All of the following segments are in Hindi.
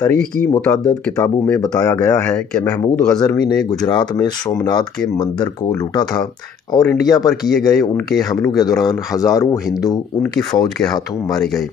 तारीख की मतद किताबों में बताया गया है कि महमूद गजनवी ने गुजरात में सोमनाथ के मंदिर को लूटा था और इंडिया पर किए गए उनके हमलों के दौरान हज़ारों हिंदू उनकी फ़ौज के हाथों मारे गए।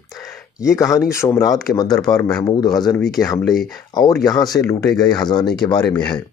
ये कहानी सोमनाथ के मंदिर पर महमूद गजनवी के हमले और यहाँ से लूटे गए ख़जाने के बारे में है।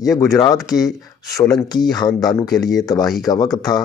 ये गुजरात के सोलंकी ख़ानदानों के लिए तबाही का वक्त था।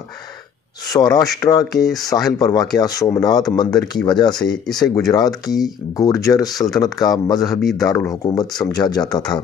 सौराष्ट्र के साहिल पर वाक़ सोमनाथ मंदिर की वजह से इसे गुजरात की गुर्जर सल्तनत का मजहबी दारुलकूमत समझा जाता था।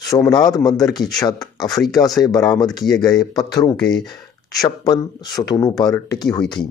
सोमनाथ मंदिर की छत अफ्रीका से बरामद किए गए पत्थरों के छप्पन सतूनों पर टिकी हुई थी।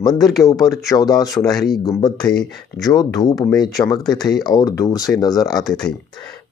मंदिर के ऊपर चौदह सुनहरी गुंबद थे जो धूप में चमकते थे और दूर से नज़र आते थे।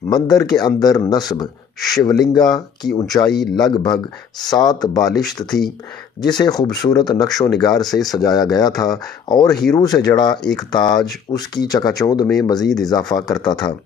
मंदिर के अंदर नस्ब शिवलिंगा की ऊंचाई लगभग सात बालिश्त थी, जिसे खूबसूरत नक्शो नगार से सजाया गया था और हीरों से जड़ा एक ताज उसकी चकाचौंध में मज़ीद इजाफा करता था।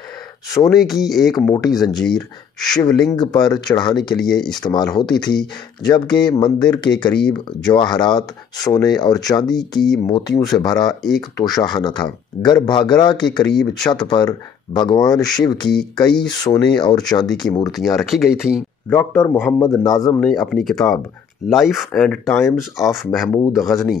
सोने की एक मोटी जंजीर शिवलिंग पर चढ़ाने के लिए इस्तेमाल होती थी, जबकि मंदिर के करीब जवाहरात, सोने और चांदी की मोतियों से भरा एक तोशाखाना था। गर्भागरा के करीब छत पर भगवान शिव की कई सोने और चांदी की मूर्तियाँ रखी गई थीं। डॉक्टर मोहम्मद नाजम ने अपनी किताब life and times of Mahmud Ghazni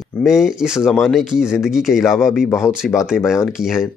में इस ज़माने की ज़िंदगी के अलावा भी बहुत सी बातें बयान की हैं।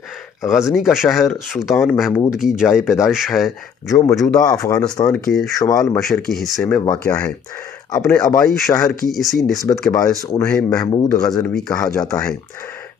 गजनी का शहर सुल्तान महमूद की जाए पैदाइश है, जो मौजूदा अफ़गानिस्तान के शुमाल मशरकी हिस्से में वाक़ है। अपने आबाई शहर की इसी नस्बत के बायस उन्हें महमूद गजनवी कहा जाता है।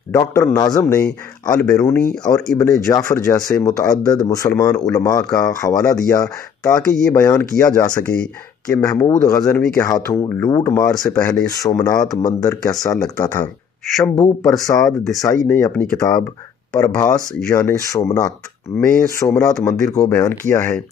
डॉक्टर नाजम ने अल बेरूनी और इबन जाफ़र जैसे मुतद मुसलमान उलमा का हवाला दिया, ताकि ये बयान किया जा सके कि महमूद गजनवी के हाथों लूट मार से पहले सोमनाथ मंदिर कैसा लगता था। शंभू प्रसाद देसाई ने अपनी किताब प्रभास यानि सोमनाथ। में सोमनाथ मंदिर को बयान किया है।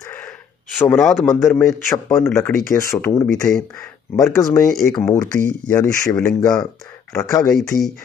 सोमनाथ मंदिर में छप्पन लकड़ी के सतून भी थे। मरकज़ में एक मूर्ति यानी शिवलिंगा रखा गई थी।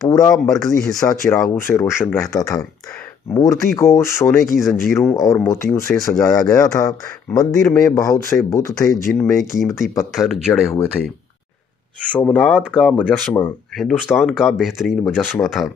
पूरा मरकज़ी हिस्सा चिरागों से रोशन रहता था। मूर्ति को सोने की जंजीरों और मोतियों से सजाया गया था। मंदिर में बहुत से बुत थे जिनमें कीमती पत्थर जड़े हुए थे। सोमनाथ का मुजस्मा हिंदुस्तान का बेहतरीन मुजस्मा था।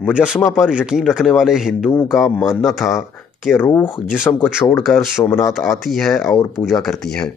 मुजस्मा पर यकीन रखने वाले हिंदुओं का मानना था कि रूह जिसम को छोड़कर सोमनाथ आती है और पूजा करती है।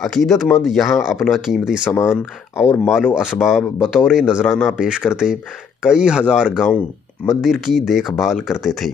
अकीदतमंद यहाँ अपना कीमती सामान और मालो असबाब बतौर नजराना पेश करते कई हज़ार गाँव मंदिर की देखभाल करते थे।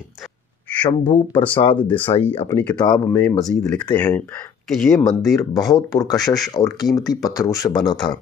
शंभू प्रसाद देसाई अपनी किताब में मज़ीद लिखते हैं कि ये मंदिर बहुत पुरकशश और कीमती पत्थरों से बना था।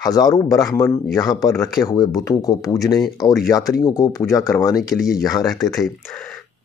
हज़ारों ब्राह्मण यहाँ पर रखे हुए बुतों को पूजने और यात्रियों को पूजा करवाने के लिए यहाँ रहते थे।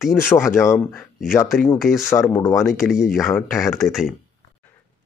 तीन सौ हजाम यात्रियों के सर मुंडवाने के लिए यहाँ ठहरते थे।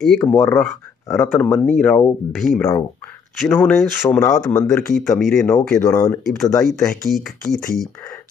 एक मौर्रख रतनमन्नी राव, भीम राव, जिन्होंने सोमनाथ मंदिर की तमीर नौ के दौरान इब्तदाई तहकीक की थी,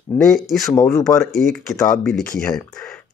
ने इस मौजू पर एक किताब भी लिखी है।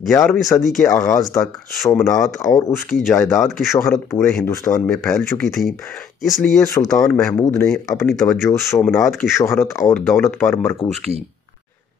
ग्यारहवीं सदी के आगाज़ तक सोमनाथ और उसकी जायदाद की शोहरत पूरे हिंदुस्तान में फैल चुकी थी। इसलिए सुल्तान महमूद ने अपनी तवज्जो सोमनाथ की शोहरत और दौलत पर मरकूज़ की।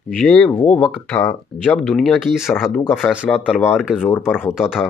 ये वो वक्त था जब दुनिया की सरहदों का फ़ैसला तलवार के ज़ोर पर होता था।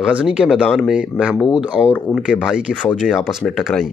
गजनी के मैदान में महमूद और उनके भाई की फ़ौजें आपस में टकराईं।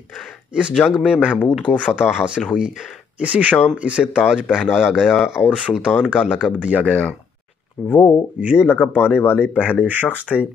इस जंग में महमूद को फ़तह हासिल हुई। इसी शाम इसे ताज पहनाया गया और सुल्तान का लकब दिया गया। वो ये लकब पाने वाले पहले शख्स थे।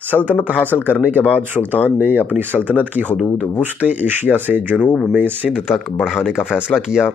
सल्तनत हासिल करने के बाद सुल्तान ने अपनी सल्तनत की हदूद वस्त एशिया से जनूब में सिंध तक बढ़ाने का फ़ैसला किया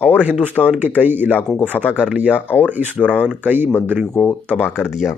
और हिंदुस्तान के कई इलाकों को फ़तह कर लिया और इस दौरान कई मंदिरों को तबाह कर दिया।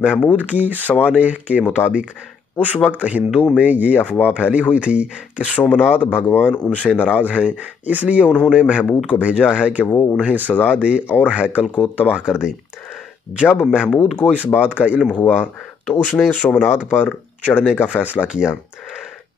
महमूद की सवानह के मुताबिक, उस वक्त हिंदू में ये अफवाह फैली हुई थी कि सोमनाथ भगवान उनसे नाराज़ हैं, इसलिए उन्होंने महमूद को भेजा है कि वो उन्हें सज़ा दे और हैकल को तबाह कर दे। जब महमूद को इस बात का इल्म हुआ तो उसने सोमनाथ पर चढ़ने का फ़ैसला किया।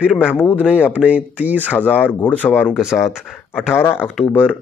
फिर महमूद ने अपने तीस हज़ार घुड़सवारों के साथ 18 अक्टूबर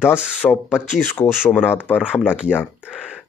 1025 को सोमनाथ पर हमला किया।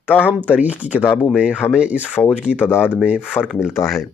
ताहम तारीख की किताबों में हमें इस फ़ौज की तादाद में फ़र्क मिलता है।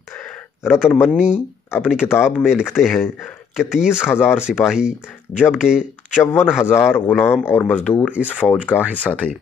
रतन मन्नी अपनी किताब में लिखते हैं कि तीस हज़ार सिपाही, जबकि चौवन हज़ार ग़ुलाम और मज़दूर इस फ़ौज का हिस्सा थे।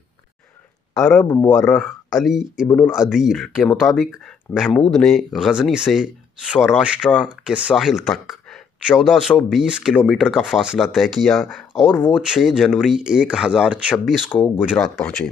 अरब मर्रख अली इबन अदीर के मुताबिक महमूद ने गजनी से सौराष्ट्र के साहिल तक 1420 किलोमीटर का फासला तय किया और वो 6 जनवरी 1026 को गुजरात पहुँचे।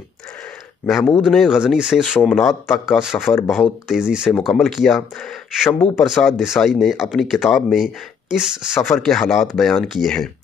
महमूद ने गजनी से सोमनाथ तक का सफ़र बहुत तेज़ी से मुकम्मल किया। शंभू प्रसाद देसाई ने अपनी किताब में इस सफ़र के हालात बयान किए हैं।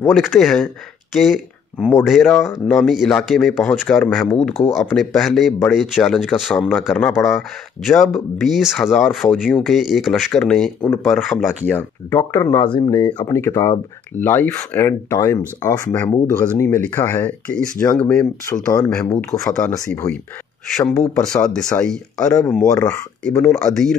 वो लिखते हैं कि मोढेरा नामी इलाके में पहुंचकर महमूद को अपने पहले बड़े चैलेंज का सामना करना पड़ा, जब बीस हज़ार फौजियों के एक लश्कर ने उन पर हमला किया। डॉक्टर नाजिम ने अपनी किताब life and times of Mahmud Ghazni में लिखा है कि इस जंग में सुल्तान महमूद को फतह नसीब हुई। शंभू प्रसाद देसाई, अरब मौर्रख इबन अदीर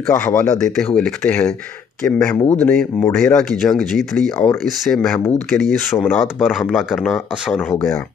का हवाला देते हुए लिखते हैं कि महमूद ने मुढेरा की जंग जीत ली और इससे महमूद के लिए सोमनाथ पर हमला करना आसान हो गया।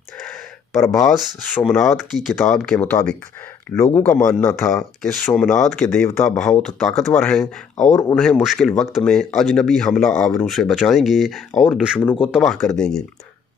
प्रभास सोमनाथ की किताब के मुताबिक, लोगों का मानना था कि सोमनाथ के देवता बहुत ताकतवर हैं और उन्हें मुश्किल वक्त में अजनबी हमला आवरों से बचाएँगे और दुश्मनों को तबाह कर देंगे।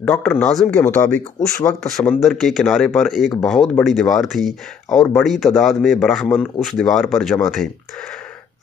डॉक्टर नाजिम के मुताबिक, उस वक्त समंदर के किनारे पर एक बहुत बड़ी दीवार थी और बड़ी तादाद में ब्राह्मण उस दीवार पर जमा थे।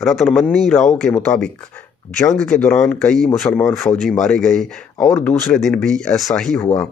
रतनमन्नी राव के मुताबिक, जंग के दौरान कई मुसलमान फौजी मारे गए और दूसरे दिन भी ऐसा ही हुआ।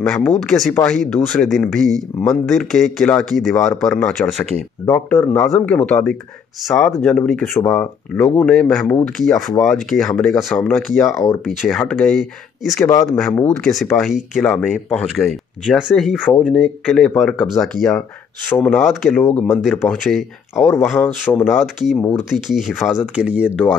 महमूद के सिपाही दूसरे दिन भी मंदिर के किला की दीवार पर ना चढ़ सके। डॉक्टर नाजम के मुताबिक 7 जनवरी की सुबह लोगों ने महमूद की अफवाज के हमले का सामना किया और पीछे हट गए। इसके बाद महमूद के सिपाही किला में पहुँच गए। जैसे ही फौज ने किले पर कब्जा किया, सोमनाथ के लोग मंदिर पहुँचे और वहाँ सोमनाथ की मूर्ति की हिफाजत के लिए दुआ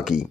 की।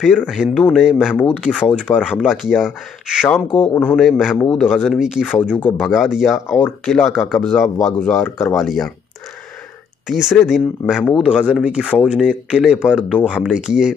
फिर हिंदू ने महमूद की फ़ौज पर हमला किया। शाम को उन्होंने महमूद गजनवी की फ़ौजों को भगा दिया और किला का कब्ज़ा वागुजार करवा लिया। तीसरे दिन महमूद गजनवी की फ़ौज ने किले पर दो हमले किए।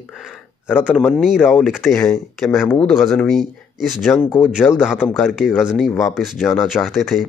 रतनमन्नी राव लिखते हैं कि महमूद गजनवी इस जंग को जल्द ख़त्म करके गजनी वापस जाना चाहते थे।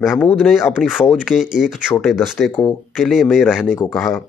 महमूद ने अपनी फ़ौज के एक छोटे दस्ते को किले में रहने को कहा।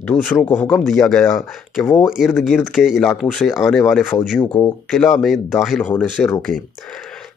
दूसरों को हुक्म दिया गया कि वो इर्द गिर्द के इलाकों से आने वाले फ़ौजियों को किला में दाखिल होने से रोकें।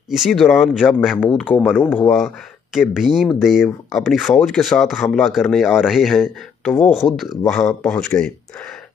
इसी दौरान जब महमूद को मालूम हुआ कि भीम देव अपनी फ़ौज के साथ हमला करने आ रहे हैं तो वो ख़ुद वहाँ पहुँच गए।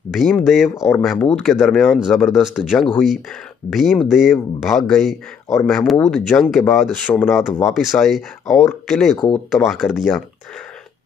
भीम देव और महमूद के दरमियान ज़बरदस्त जंग हुई। भीम देव भाग गए और महमूद जंग के बाद सोमनाथ वापस आए और किले को तबाह कर दिया।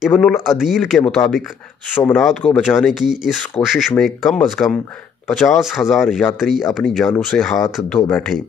इब्नुल अदील के मुताबिक सोमनाथ को बचाने की इस कोशिश में कम अज़ कम पचास हज़ार यात्री अपनी जानों से हाथ धो बैठे।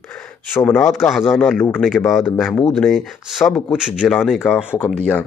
सोमनाथ का ख़जाना लूटने के बाद महमूद ने सब कुछ जलाने का हुक्म दिया।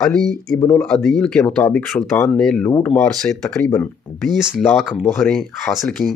अली इब्नुल अदील के मुताबिक सुल्तान ने लूट मार से तकरीबन 20 लाख मोहरें हासिल की।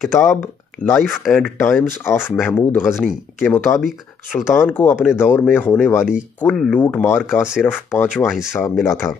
किताब life and times of Mahmud Ghazni के मुताबिक सुल्तान को अपने दौर में होने वाली कुल लूट मार का सिर्फ़ पाँचवा हिस्सा मिला था।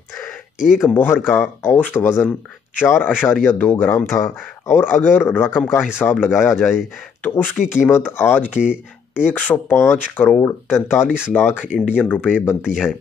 एक मोहर का औसत वज़न चार अशारिया दो ग्राम था और अगर रकम का हिसाब लगाया जाए तो उसकी कीमत आज के 105 करोड़ तैंतालीस लाख इंडियन रुपए बनती है।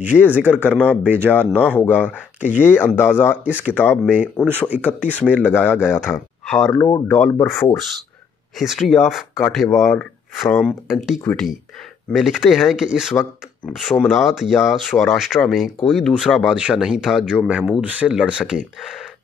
ये ज़िक्र करना बेजा ना होगा कि ये अंदाज़ा इस किताब में 1931 में लगाया गया था। Harold Wilberforce, history of Kathiawar from antiquity, में लिखते हैं कि इस वक्त सोमनाथ या सौराष्ट्र में कोई दूसरा बादशाह नहीं था जो महमूद से लड़ सके।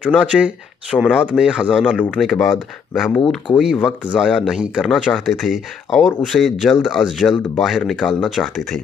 चुनाचे सोमनाथ में ख़जाना लूटने के बाद महमूद कोई वक्त ज़ाया नहीं करना चाहते थे और उसे जल्द अज जल्द बाहर निकालना चाहते थे।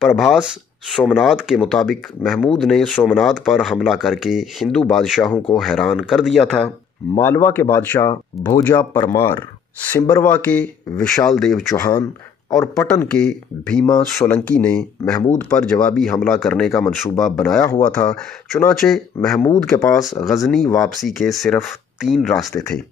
प्रभास सोमनाथ के मुताबिक महमूद ने सोमनाथ पर हमला करके हिंदू बादशाहों को हैरान कर दिया था। मालवा के बादशाह भोजा परमार सिम्बरवा के विशाल देव चौहान और पटन के भीमा सोलंकी ने महमूद पर जवाबी हमला करने का मंसूबा बनाया हुआ था, चुनाचे महमूद के पास गजनी वापसी के सिर्फ़ तीन रास्ते थे।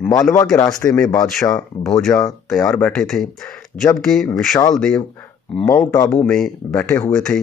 मालवा के रास्ते में बादशाह भोजा तैयार बैठे थे, जबकि विशाल देव माउंट आबू में बैठे हुए थे।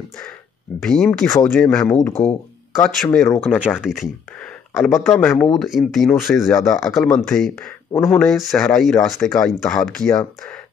भीम की फ़ौजें महमूद को कच्छ में रोकना चाहती थीं। अलबत् महमूद इन तीनों से ज़्यादा अक्लमंद थे। उन्होंने सहराई रास्ते का इंतखब किया।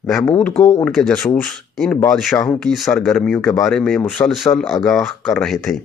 महमूद को उनके जसूस, इन बादशाहों की सरगर्मियों के बारे में मुसलसल आगाह कर रहे थे।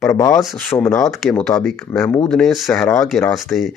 प्रभास सोमनाथ के मुताबिक महमूद ने सहरा के रास्ते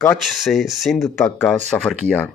कच्छ से सिंध तक का सफ़र किया।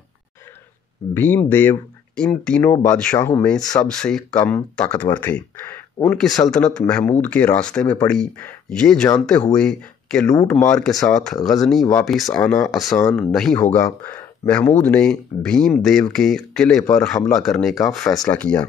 भीमदेव इन तीनों बादशाहों में सबसे कम ताकतवर थे। उनकी सल्तनत महमूद के रास्ते में पड़ी। ये जानते हुए कि लूट मार के साथ गजनी वापस आना आसान नहीं होगा। महमूद ने भीम देव के किले पर हमला करने का फ़ैसला किया।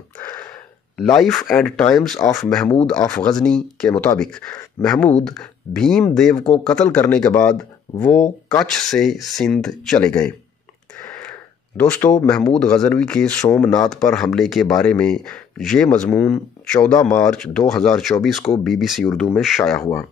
Life and times of Mahmud of Ghazni के मुताबिक, महमूद भीम देव को कत्ल करने के बाद वो कच्छ से सिंध चले गए। दोस्तों, महमूद गजनवी के सोमनाथ पर हमले के बारे में ये मजमून 14 मार्च 2024 को बीबीसी उर्दू में शाया हुआ।